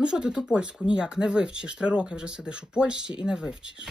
Ну що ти ту польську ніяк не вивчиш? Три роки вже сидиш у Польщі і не вивчиш.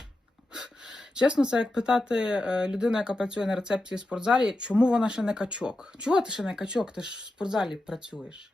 Чесно, це як питати е, людину, яка працює на рецепції в спортзалі, чому вона ще не качок? Чого ти ще не качок? Ти ж в спортзалі працюєш.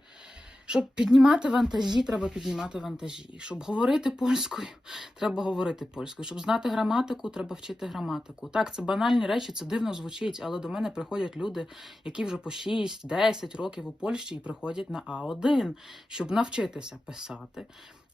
Щоб піднімати вантажі, треба піднімати вантажі. Щоб говорити польською, треба говорити польською. Щоб знати граматику, треба вчити граматику. Так, це банальні речі, це дивно звучить, але до мене приходять люди, які вже по 6-10 років у Польщі і приходять на А1, щоб навчитися писати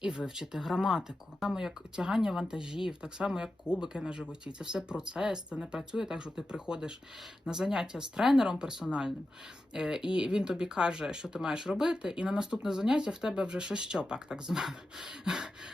і вивчити граматику. Так само як тягання вантажів, так само як кубики на животі. Це все процес. Це не працює так, що ти приходиш на заняття з тренером персональним, е, і він тобі каже, що ти маєш робити, і на наступне заняття в тебе вже шещопак, так зване,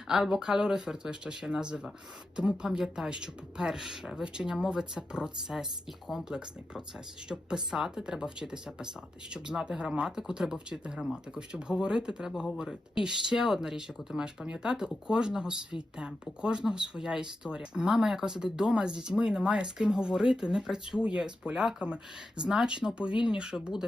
або калорифер, то що ще назива. Тому пам'ятай, що, по-перше, вивчення мови це процес і комплексний процес. Щоб писати, треба вчитися писати. Щоб знати граматику, треба вчити граматику. Щоб говорити, треба говорити. І ще одна річ, яку ти маєш пам'ятати: у кожного свій темп, у кожного своя історія. Мама, яка сидить вдома з дітьми і не має з ким говорити, не працює з поляками, значно повільніше буде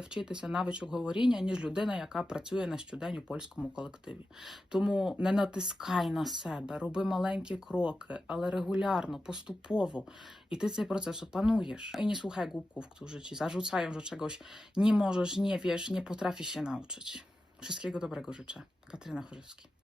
вчитися навичок говоріння, ніж людина, яка працює на щодень у польському колективі. Тому не натискай на себе, роби маленькі кроки, ale regularno, поступово. I ty цей процес опануєш. I nie słuchaj głupków, którzy ci zarzucają, że czegoś nie możesz, nie wiesz, nie potrafisz się nauczyć. Wszystkiego dobrego życzę. Katarzyna Chorzewski.